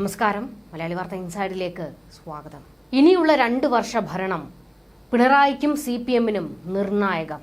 നമസ്കാരം. മലയാളി വാർത്ത ഇൻസൈഡിലേക്ക് സ്വാഗതം. ഇനിയുള്ള രണ്ട് വർഷ ഭരണം പിണറായിക്കും സി പി എമ്മിനും നിർണായകം.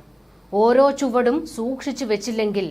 ഓരോ ചുവടും സൂക്ഷിച്ചു വെച്ചില്ലെങ്കിൽ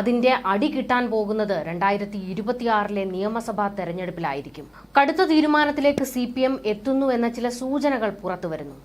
അതിന്റെ അടി കിട്ടാൻ പോകുന്നത് രണ്ടായിരത്തി ഇരുപത്തിയാറിലെ നിയമസഭാ തെരഞ്ഞെടുപ്പിലായിരിക്കും. കടുത്ത തീരുമാനത്തിലേക്ക് സി പി എം എത്തുന്നു എന്ന ചില സൂചനകൾ പുറത്തുവരുന്നു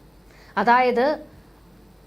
അതായത്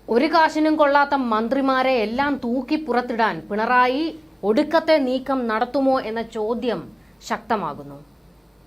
ഒരു കാശിനും കൊള്ളാത്ത മന്ത്രിമാരെ എല്ലാം തൂക്കി പുറത്തിടാൻ പിണറായി ഒടുക്കത്തെ നീക്കം നടത്തുമോ എന്ന ചോദ്യം ശക്തമാകുന്നു.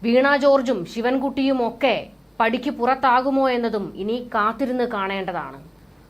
വീണ ജോർജും ശിവൻകുട്ടിയും ഒക്കെ പടിക്ക് പുറത്താകുമോ എന്നതും ഇനി കാത്തിരുന്ന് കാണേണ്ടതാണ്.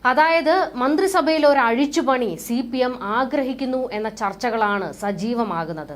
അതായത് മന്ത്രിസഭയിൽ ഒരു അഴിച്ചുപണി സി പി എം ആഗ്രഹിക്കുന്നു എന്ന ചർച്ചകളാണ് സജീവമാകുന്നത്.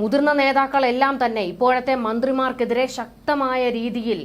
മുതിർന്ന നേതാക്കളെല്ലാം തന്നെ ഇപ്പോഴത്തെ മന്ത്രിമാർക്കെതിരെ ശക്തമായ രീതിയിൽ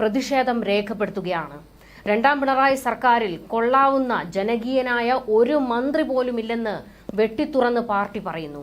പ്രതിഷേധം രേഖപ്പെടുത്തുകയാണ്. രണ്ടാം പിണറായി സർക്കാരിൽ കൊള്ളാവുന്ന ജനകീയനായ ഒരു മന്ത്രി പോലുമില്ലെന്ന് വെട്ടിത്തുറന്ന് പാർട്ടി പറയുന്നു.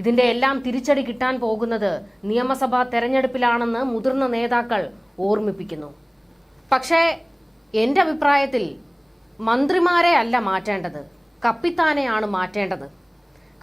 ഇതിന്റെ എല്ലാം തിരിച്ചടി കിട്ടാൻ പോകുന്നത് നിയമസഭാ തെരഞ്ഞെടുപ്പിലാണെന്ന് മുതിർന്ന നേതാക്കൾ ഓർമ്മിപ്പിക്കുന്നു. പക്ഷേ എന്റെ അഭിപ്രായത്തിൽ മന്ത്രിമാരെ അല്ല മാറ്റേണ്ടത് കപ്പിത്താനെയാണ് മാറ്റേണ്ടത്.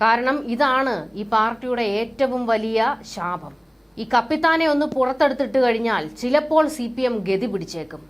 കാരണം ഇതാണ് ഈ പാർട്ടിയുടെ ഏറ്റവും വലിയ ശാപം. ഈ കപ്പിത്താനെ ഒന്ന് പുറത്തെടുത്തിട്ട് കഴിഞ്ഞാൽ ചിലപ്പോൾ സി പി എം ഗതി പിടിച്ചേക്കും.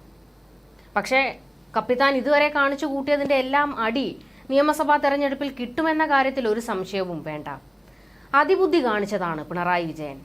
പക്ഷേ കപ്പിത്താൻ ഇതുവരെ കാണിച്ചു കൂട്ടിയതിന്റെ എല്ലാം അടി നിയമസഭാ തെരഞ്ഞെടുപ്പിൽ കിട്ടുമെന്ന കാര്യത്തിൽ ഒരു സംശയവും വേണ്ട. അതിബുദ്ധി കാണിച്ചതാണ് പിണറായി വിജയൻ.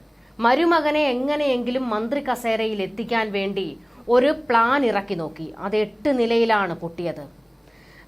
മരുമകനെ എങ്ങനെയെങ്കിലും മന്ത്രി കസേരയിൽ എത്തിക്കാൻ വേണ്ടി ഒരു പ്ലാൻ ഇറക്കി നോക്കി. അത് എട്ട് നിലയിലാണ് പൊട്ടിയത്.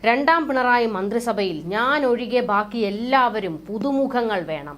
രണ്ടാം പിണറായി മന്ത്രിസഭയിൽ ഞാൻ ഒഴികെ ബാക്കി എല്ലാവരും പുതുമുഖങ്ങൾ വേണം.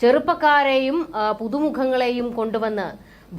ചെറുപ്പക്കാരെയും പുതുമുഖങ്ങളെയും കൊണ്ടുവന്ന്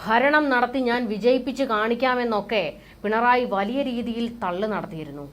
ഭരണം നടത്തി ഞാൻ വിജയിപ്പിച്ച് കാണിക്കാമെന്നൊക്കെ പിണറായി വലിയ രീതിയിൽ തള്ളു നടത്തിയിരുന്നു.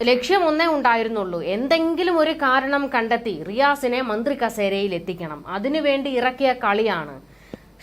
ലക്ഷ്യം ഒന്നേ ഉണ്ടായിരുന്നുള്ളൂ. എന്തെങ്കിലും ഒരു കാരണം കണ്ടെത്തി റിയാസിനെ മന്ത്രി കസേരയിൽ എത്തിക്കണം. അതിനുവേണ്ടി ഇറക്കിയ കളിയാണ്.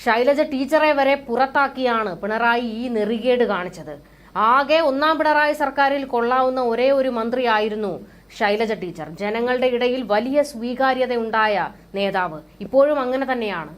ശൈലജ ടീച്ചറെ വരെ പുറത്താക്കിയാണ് പിണറായി ഈ നെറികേട് കാണിച്ചത്. ആകെ ഒന്നാം പിണറായി സർക്കാരിൽ കൊള്ളാവുന്ന ഒരേ ഒരു മന്ത്രിയായിരുന്നു ശൈലജ ടീച്ചർ. ജനങ്ങളുടെ ഇടയിൽ വലിയ സ്വീകാര്യത ഉണ്ടായ നേതാവ് ഇപ്പോഴും അങ്ങനെ തന്നെയാണ്.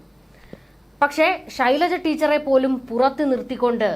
പക്ഷേ ശൈലജ ടീച്ചറെ പോലും പുറത്ത് നിർത്തിക്കൊണ്ട്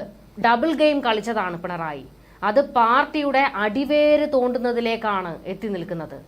ഡബിൾ ഗെയിം കളിച്ചതാണ് പിണറായി. അത് പാർട്ടിയുടെ അടിവേര് തോണ്ടുന്നതിലേക്കാണ് എത്തി നിൽക്കുന്നത്.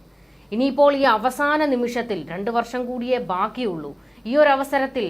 ഇനിയിപ്പോൾ ഈ അവസാന നിമിഷത്തിൽ രണ്ടു വർഷം കൂടിയേ ബാക്കിയുള്ളൂ. ഈ ഒരു അവസരത്തിൽ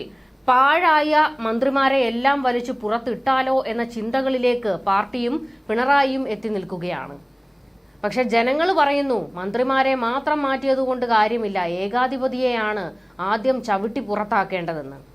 പാഴായ മന്ത്രിമാരെ എല്ലാം വലിച്ചു പുറത്തിട്ടാലോ എന്ന ചിന്തകളിലേക്ക് പാർട്ടിയും പിണറായിയും എത്തി നിൽക്കുകയാണ്. പക്ഷെ ജനങ്ങൾ പറയുന്നു മന്ത്രിമാരെ മാത്രം മാറ്റിയതുകൊണ്ട് കാര്യമില്ല. ഏകാധിപതിയെയാണ് ആദ്യം ചവിട്ടി പുറത്താക്കേണ്ടതെന്ന്.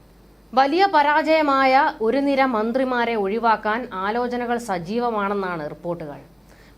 വലിയ പരാജയമായ ഒരു നിര മന്ത്രിമാരെ ഒഴിവാക്കാൻ ആലോചനകൾ സജീവമാണെന്നാണ് റിപ്പോർട്ടുകൾ.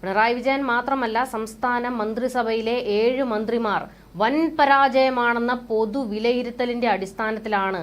പിണറായി വിജയൻ മാത്രമല്ല സംസ്ഥാന മന്ത്രിസഭയിലെ ഏഴ് മന്ത്രിമാർ വൻ പരാജയമാണെന്ന പൊതു വിലയിരുത്തലിന്റെ അടിസ്ഥാനത്തിലാണ്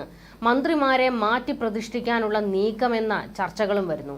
മന്ത്രിമാരെ മാറ്റി പ്രതിഷ്ഠിക്കാനുള്ള നീക്കമെന്ന ചർച്ചകളും വരുന്നു.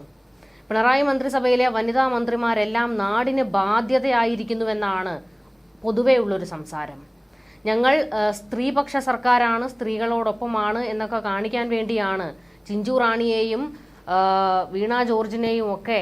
പിണറായി മന്ത്രിസഭയിലെ വനിതാ മന്ത്രിമാരെല്ലാം നാടിന് ബാധ്യതയായിരിക്കുന്നുവെന്നാണ് പൊതുവെയുള്ളൊരു സംസാരം. ഞങ്ങൾ സ്ത്രീപക്ഷ സർക്കാരാണ് സ്ത്രീകളോടൊപ്പമാണ് എന്നൊക്കെ കാണിക്കാൻ വേണ്ടിയാണ് ചിഞ്ചു റാണിയെയും വീണ ജോർജിനെയും ഒക്കെ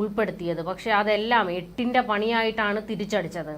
ഉൾപ്പെടുത്തിയത്. പക്ഷെ അതെല്ലാം എട്ടിന്റെ പണിയായിട്ടാണ് തിരിച്ചടിച്ചത്.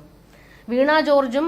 വീണ ജോർജും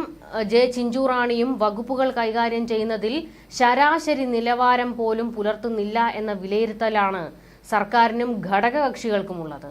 ജെ ചിഞ്ചു റാണിയും വകുപ്പുകൾ കൈകാര്യം ചെയ്യുന്നതിൽ ശരാശരി നിലവാരം പോലും പുലർത്തുന്നില്ല എന്ന വിലയിരുത്തലാണ് സർക്കാരിനും ഘടകകക്ഷികൾക്കുമുള്ളത്.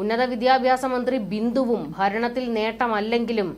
ഉന്നത വിദ്യാഭ്യാസ മന്ത്രി ബിന്ദുവും ഭരണത്തിൽ നേട്ടമല്ലെങ്കിലും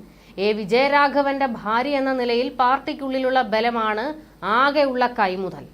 എ വിജയരാഘവന്റെ ഭാര്യ എന്ന നിലയിൽ പാർട്ടിക്കുള്ളിലുള്ള ബലമാണ് ആകെയുള്ള കൈമുതൽ.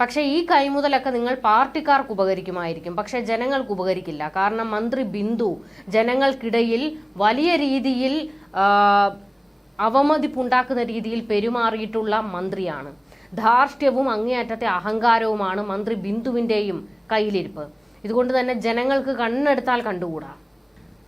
പക്ഷേ ഈ കൈമുതലൊക്കെ നിങ്ങൾ പാർട്ടിക്കാർക്ക് ഉപകരിക്കുമായിരിക്കും. പക്ഷെ ജനങ്ങൾക്ക് ഉപകരിക്കില്ല. കാരണം മന്ത്രി ബിന്ദു ജനങ്ങൾക്കിടയിൽ വലിയ രീതിയിൽ അവമതിപ്പുണ്ടാക്കുന്ന രീതിയിൽ പെരുമാറിയിട്ടുള്ള മന്ത്രിയാണ്. ധാർഷ്ട്യവും അങ്ങേയറ്റത്തെ അഹങ്കാരവുമാണ് മന്ത്രി ബിന്ദുവിന്റെയും കയ്യിലിരിപ്പ്. ഇതുകൊണ്ട് തന്നെ ജനങ്ങൾക്ക് കണ്ണെടുത്താൽ കണ്ടുകൂടാ.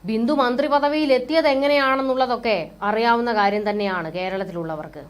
ബിന്ദു മന്ത്രി പദവിയിൽ എത്തിയത് എങ്ങനെയാണെന്നുള്ളതൊക്കെ അറിയാവുന്ന കാര്യം തന്നെയാണ് കേരളത്തിലുള്ളവർക്ക്.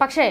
പക്ഷേ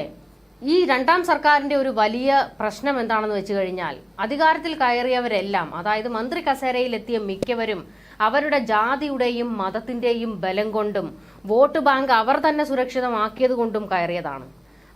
ഈ രണ്ടാം സർക്കാരിന്റെ ഒരു വലിയ പ്രശ്നം എന്താണെന്ന് വെച്ച് കഴിഞ്ഞാൽ അധികാരത്തിൽ കയറിയവരെല്ലാം അതായത് മന്ത്രി കസേരയിൽ എത്തിയ മിക്കവരും അവരുടെ ജാതിയുടെയും മതത്തിന്റെയും ബലം കൊണ്ടും വോട്ട് ബാങ്ക് അവർ തന്നെ സുരക്ഷിതമാക്കിയത് കൊണ്ടും കയറിയതാണ്.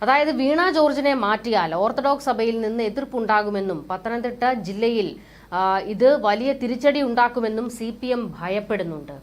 അതായത് വീണ ജോർജിനെ മാറ്റിയാൽ ഓർത്തഡോക്സ് സഭയിൽ നിന്ന് എതിർപ്പുണ്ടാകുമെന്നും പത്തനംതിട്ട ജില്ലയിൽ ഇത് വലിയ തിരിച്ചടി ഉണ്ടാക്കുമെന്നും സി പി എം ഭയപ്പെടുന്നുണ്ട്.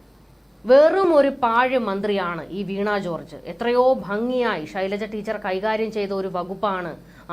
വെറും ഒരു പാഴ് മന്ത്രിയാണ് ഈ വീണ ജോർജ്. എത്രയോ ഭംഗിയായി ശൈലജ ടീച്ചർ കൈകാര്യം ചെയ്ത ഒരു വകുപ്പാണ്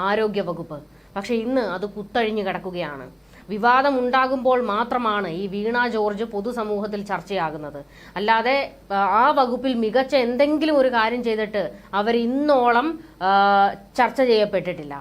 ആരോഗ്യ വകുപ്പ്. പക്ഷെ ഇന്ന് അത് കുത്തഴിഞ്ഞു കിടക്കുകയാണ്. വിവാദം ഉണ്ടാകുമ്പോൾ മാത്രമാണ് ഈ വീണ ജോർജ് പൊതുസമൂഹത്തിൽ ചർച്ചയാകുന്നത്. അല്ലാതെ ആ, വകുപ്പിൽ മികച്ച എന്തെങ്കിലും ഒരു കാര്യം ചെയ്തിട്ട് അവർ ഇന്നോളം ചർച്ച ചെയ്യപ്പെട്ടിട്ടില്ല.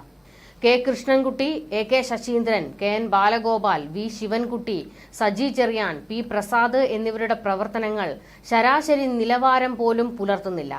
K Krishnankutty A K Saseendran K N Balagopal V Sivankutty Saji Cherian P Prasad എന്നിവരുടെ പ്രവർത്തനങ്ങൾ ശരാശരി നിലവാരം പോലും പുലർത്തുന്നില്ല.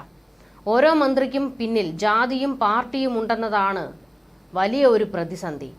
ഓരോ മന്ത്രിക്കും പിന്നിൽ ജാതിയും പാർട്ടിയും ഉണ്ടെന്നതാണ് വലിയ ഒരു പ്രതിസന്ധി.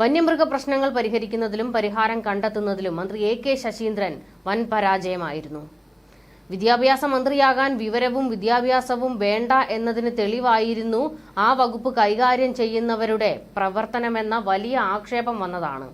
വന്യമൃഗ പ്രശ്നങ്ങൾ പരിഹരിക്കുന്നതിലും പരിഹാരം കണ്ടെത്തുന്നതിലും മന്ത്രി എ കെ ശശീന്ദ്രൻ വൻ പരാജയമായിരുന്നു. വിദ്യാഭ്യാസ മന്ത്രിയാകാൻ വിവരവും വിദ്യാഭ്യാസവും വേണ്ട എന്നതിന് തെളിവായിരുന്നു ആ വകുപ്പ് കൈകാര്യം ചെയ്യുന്നവരുടെ പ്രവർത്തനമെന്ന വലിയ ആക്ഷേപം വന്നതാണ്.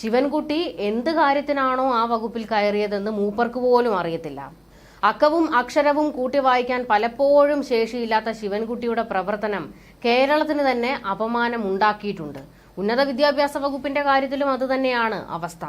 ശിവൻകുട്ടി എന്ത് കാര്യത്തിനാണോ ആ വകുപ്പിൽ കയറിയതെന്ന് മൂപ്പർക്ക് പോലും അറിയത്തില്ല. അക്കവും അക്ഷരവും കൂട്ടി വായിക്കാൻ പലപ്പോഴും ശേഷിയില്ലാത്ത ശിവൻകുട്ടിയുടെ പ്രവർത്തനം കേരളത്തിന് തന്നെ അപമാനം ഉണ്ടാക്കിയിട്ടുണ്ട് ഉന്നത വിദ്യാഭ്യാസ വകുപ്പിന്റെ കാര്യത്തിലും അതുതന്നെയാണ് അവസ്ഥ.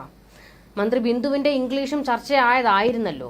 മന്ത്രി ബിന്ദുവിന്റെ ഇംഗ്ലീഷും ചർച്ചയായതായിരുന്നല്ലോ.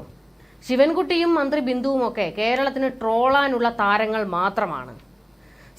ശിവൻകുട്ടിയും മന്ത്രി ബിന്ദുവുമൊക്കെ കേരളത്തിന് ട്രോളാനുള്ള താരങ്ങൾ മാത്രമാണ്.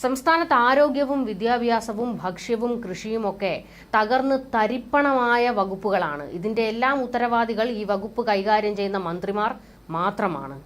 സംസ്ഥാനത്ത് ആരോഗ്യവും വിദ്യാഭ്യാസവും ഭക്ഷ്യവും കൃഷിയുമൊക്കെ തകർന്ന് തരിപ്പണമായ വകുപ്പുകളാണ്. ഇതിന്റെ എല്ലാം ഉത്തരവാദികൾ ഈ വകുപ്പ് കൈകാര്യം ചെയ്യുന്ന മന്ത്രിമാർ മാത്രമാണ്.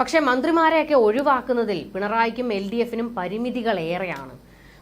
പക്ഷേ മന്ത്രിമാരെയൊക്കെ ഒഴിവാക്കുന്നതിൽ പിണറായിക്കും എൽ ഡി എഫിനും പരിമിതികൾ ഏറെയാണ്.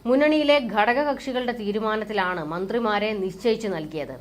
മുന്നണിയിലെ ഘടകകക്ഷികളുടെ തീരുമാനത്തിലാണ് മന്ത്രിമാരെ നിശ്ചയിച്ചു നൽകിയത്.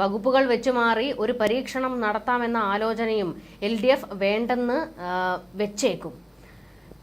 വകുപ്പുകൾ വെച്ചുമാറി ഒരു പരീക്ഷണം നടത്താമെന്ന ആലോചനയും എൽ ഡി എഫ് വേണ്ടെന്ന് വെച്ചേക്കും.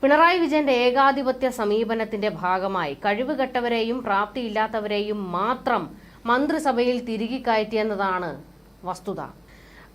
പിണറായി വിജയന്റെ ഏകാധിപത്യ സമീപനത്തിന്റെ ഭാഗമായി കഴിവുകെട്ടവരെയും പ്രാപ്തിയില്ലാത്തവരെയും മാത്രം മന്ത്രിസഭയിൽ തിരികെ കയറ്റിയെന്നതാണ് വസ്തുത.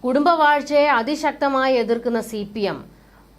കുടുംബവാഴ്ചയെ അതിശക്തമായി എതിർക്കുന്ന സി പി എം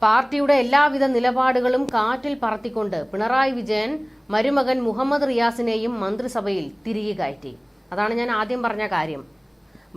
പാർട്ടിയുടെ എല്ലാവിധ നിലപാടുകളും കാറ്റിൽ പറത്തിക്കൊണ്ട് പിണറായി വിജയൻ മരുമകൻ മുഹമ്മദ് റിയാസിനെയും മന്ത്രിസഭയിൽ തിരികെ കയറ്റി. അതാണ് ഞാൻ ആദ്യം പറഞ്ഞ കാര്യം.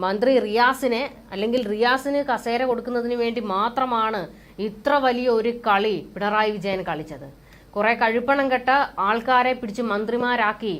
മന്ത്രി റിയാസിനെ അല്ലെങ്കിൽ റിയാസിന് കസേര കൊടുക്കുന്നതിന് വേണ്ടി മാത്രമാണ് ഇത്ര വലിയ ഒരു കളി പിണറായി വിജയൻ കളിച്ചത്. കുറെ കഴുപ്പണം കെട്ട ആൾക്കാരെ പിടിച്ച് മന്ത്രിമാരാക്കി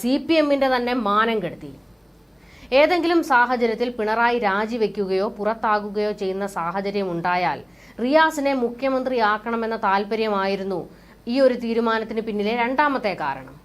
സി പി എമ്മിന്റെ തന്നെ മാനം കെടുത്തി. ഏതെങ്കിലും സാഹചര്യത്തിൽ പിണറായി രാജിവെക്കുകയോ പുറത്താകുകയോ ചെയ്യുന്ന സാഹചര്യം ഉണ്ടായാൽ റിയാസിനെ മുഖ്യമന്ത്രിയാക്കണമെന്ന താല്പര്യമായിരുന്നു ഈ ഒരു തീരുമാനത്തിന് പിന്നിലെ രണ്ടാമത്തെ കാരണം.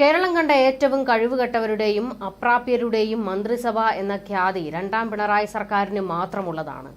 കേരളം കണ്ട ഏറ്റവും കഴിവുകെട്ടവരുടെയും അപ്രാപ്യരുടെയും മന്ത്രിസഭ എന്ന ഖ്യാതി രണ്ടാം പിണറായി സർക്കാരിന് മാത്രമുള്ളതാണ്.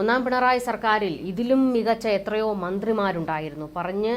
ഒന്നാം പിണറായി സർക്കാരിൽ ഇതിലും മികച്ച എത്രയോ മന്ത്രിമാരുണ്ടായിരുന്നു. പറഞ്ഞ്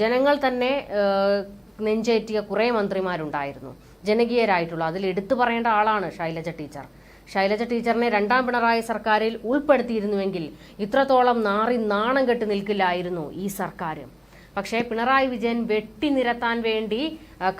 ജനങ്ങൾ തന്നെ നെഞ്ചേറ്റിയ കുറേ മന്ത്രിമാരുണ്ടായിരുന്നു. ജനകീയരായിട്ടുള്ള അതിൽ എടുത്തു പറയേണ്ട ആളാണ് ശൈലജ ടീച്ചർ. ശൈലജ ടീച്ചറിനെ രണ്ടാം പിണറായി സർക്കാരിൽ ഉൾപ്പെടുത്തിയിരുന്നുവെങ്കിൽ ഇത്രത്തോളം നാറി നാണം കെട്ട് നിൽക്കില്ലായിരുന്നു ഈ സർക്കാർ പക്ഷേ പിണറായി വിജയൻ വെട്ടി നിരത്താൻ വേണ്ടി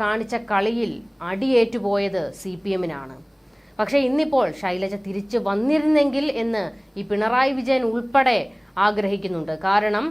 കാണിച്ച കളിയിൽ അടിയേറ്റുപോയത് സി പി എമ്മിനാണ്. പക്ഷേ ഇന്നിപ്പോൾ ശൈലജ തിരിച്ചു വന്നിരുന്നെങ്കിൽ എന്ന് ഈ പിണറായി വിജയൻ ഉൾപ്പെടെ ആഗ്രഹിക്കുന്നുണ്ട്. കാരണം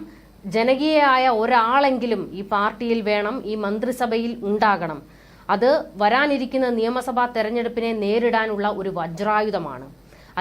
ജനകീയയായ ഒരാളെങ്കിലും ഈ പാർട്ടിയിൽ വേണം ഈ മന്ത്രിസഭയിൽ ഉണ്ടാകണം. അത് വരാനിരിക്കുന്ന നിയമസഭാ തെരഞ്ഞെടുപ്പിനെ നേരിടാനുള്ള ഒരു വജ്രായുധമാണ്.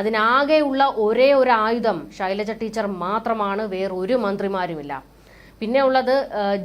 അതിനാകെയുള്ള ഒരേ ഒരു ആയുധം ശൈലജ ടീച്ചർ മാത്രമാണ് വേറൊരു മന്ത്രിമാരുമില്ല. പിന്നെ ഉള്ളത്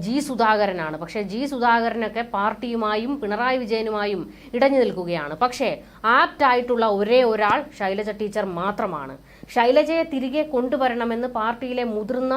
ജി സുധാകരനാണ്. പക്ഷേ ജി സുധാകരനൊക്കെ പാർട്ടിയുമായും പിണറായി വിജയനുമായും ഇടഞ്ഞു നിൽക്കുകയാണ്. പക്ഷേ ആപ്റ്റ് ആയിട്ടുള്ള ഒരേ ഒരാൾ ശൈലജ ടീച്ചർ മാത്രമാണ്. ശൈലജയെ തിരികെ കൊണ്ടുവരണമെന്ന് പാർട്ടിയിലെ മുതിർന്ന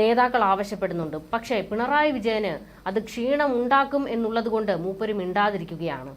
നേതാക്കൾ ആവശ്യപ്പെടുന്നുണ്ട്. പക്ഷേ പിണറായി വിജയന് അത് ക്ഷീണമുണ്ടാക്കും എന്നുള്ളത് കൊണ്ട് മൂപ്പര് മിണ്ടാതിരിക്കുകയാണ്.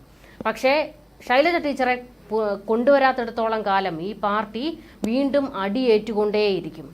പക്ഷേ ശൈലജ ടീച്ചറെ കൊണ്ടുവരാത്തിടത്തോളം കാലം ഈ പാർട്ടി വീണ്ടും അടിയേറ്റുകൊണ്ടേയിരിക്കും.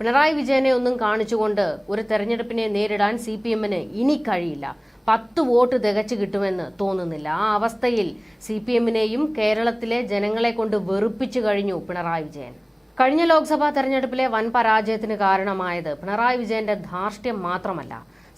പിണറായി വിജയനെ ഒന്നും കാണിച്ചുകൊണ്ട് ഒരു തെരഞ്ഞെടുപ്പിനെ നേരിടാൻ സി പി എമ്മിന് ഇനി കഴിയില്ല. പത്ത് വോട്ട് തികച്ചു കിട്ടുമെന്ന് തോന്നുന്നില്ല. ആ അവസ്ഥയിൽ സി പി എമ്മിനെയും കേരളത്തിലെ ജനങ്ങളെ കൊണ്ട് വെറുപ്പിച്ചു കഴിഞ്ഞു പിണറായി വിജയൻ. കഴിഞ്ഞ ലോക്സഭാ തെരഞ്ഞെടുപ്പിലെ വൻ പരാജയത്തിന് കാരണമായത് പിണറായി വിജയന്റെ ധാർഷ്ട്യം മാത്രമല്ല.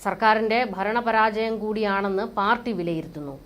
സർക്കാരിന്റെ ഭരണപരാജയം കൂടിയാണെന്ന് പാർട്ടി വിലയിരുത്തുന്നു.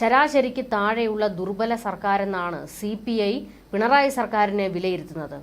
ശരാശരിക്ക് താഴെയുള്ള ദുർബല സർക്കാരെന്നാണ് സി പി ഐ പിണറായി സർക്കാരിനെ വിലയിരുത്തുന്നത്.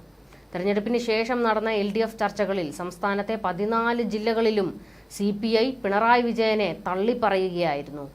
തെരഞ്ഞെടുപ്പിന് ശേഷം നടന്ന എൽ ഡി എഫ് ചർച്ചകളിൽ സംസ്ഥാനത്തെ പതിനാല് ജില്ലകളിലും സി പി ഐ പിണറായി വിജയനെ തള്ളിപ്പറയുകയായിരുന്നു.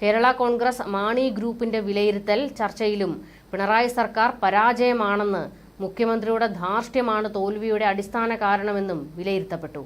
കേരള കോൺഗ്രസ് മാണി ഗ്രൂപ്പിന്റെ വിലയിരുത്തൽ ചർച്ചയിലും പിണറായി സർക്കാർ പരാജയമാണെന്ന് മുഖ്യമന്ത്രിയുടെ ധാർഷ്ട്യമാണ് തോൽവിയുടെ അടിസ്ഥാന കാരണമെന്നും വിലയിരുത്തപ്പെട്ടു.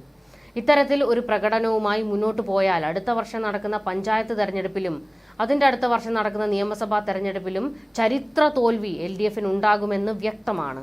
ഇത്തരത്തിൽ ഒരു പ്രകടനവുമായി മുന്നോട്ടു പോയാൽ അടുത്ത വർഷം നടക്കുന്ന പഞ്ചായത്ത് തെരഞ്ഞെടുപ്പിലും അതിന്റെ അടുത്ത വർഷം നടക്കുന്ന നിയമസഭാ തെരഞ്ഞെടുപ്പിലും ചരിത്ര തോൽവി എൽ ഡി എഫിന് ഉണ്ടാകുമെന്ന് വ്യക്തമാണ്.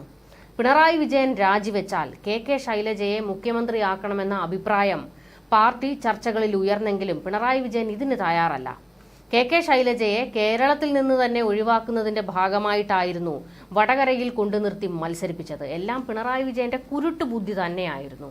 പിണറായി വിജയൻ രാജിവെച്ചാൽ കെ കെ ശൈലജയെ മുഖ്യമന്ത്രിയാക്കണമെന്ന അഭിപ്രായം പാർട്ടി ചർച്ചകളിൽ ഉയർന്നെങ്കിലും പിണറായി വിജയൻ ഇതിന് തയ്യാറല്ല. കെ കെ ശൈലജയെ കേരളത്തിൽ നിന്ന് തന്നെ ഒഴിവാക്കുന്നതിന്റെ ഭാഗമായിട്ടായിരുന്നു വടകരയിൽ കൊണ്ടു നിർത്തി മത്സരിപ്പിച്ചത്. എല്ലാം പിണറായി വിജയന്റെ കുരുട്ടുബുദ്ധി തന്നെയായിരുന്നു.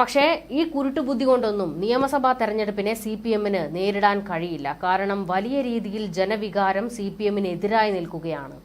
പക്ഷേ ഈ കുരുട്ടുബുദ്ധി കൊണ്ടൊന്നും നിയമസഭാ തെരഞ്ഞെടുപ്പിനെ സി പി എമ്മിന് നേരിടാൻ കഴിയില്ല. കാരണം വലിയ രീതിയിൽ ജനവികാരം സി പി എമ്മിനെതിരായി നിൽക്കുകയാണ്.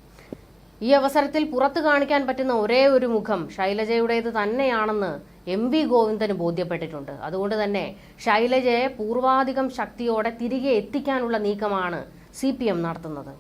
ഈ അവസരത്തിൽ പുറത്തു കാണിക്കാൻ പറ്റുന്ന ഒരേ ഒരു മുഖം ശൈലജയുടേത് തന്നെയാണെന്ന് എം വി ഗോവിന്ദന് ബോധ്യപ്പെട്ടിട്ടുണ്ട്. അതുകൊണ്ട് തന്നെ ശൈലജയെ പൂർവാധികം ശക്തിയോടെ തിരികെ എത്തിക്കാനുള്ള നീക്കമാണ് സി പി എം നടത്തുന്നത്.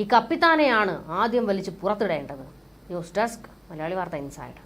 ഈ കപ്പിത്താനെയാണ് ആദ്യം വലിച്ചു പുറത്തിടേണ്ടത്. ന്യൂസ് ഡെസ്ക് മലയാളി വാർത്ത ഇൻസൈഡ്.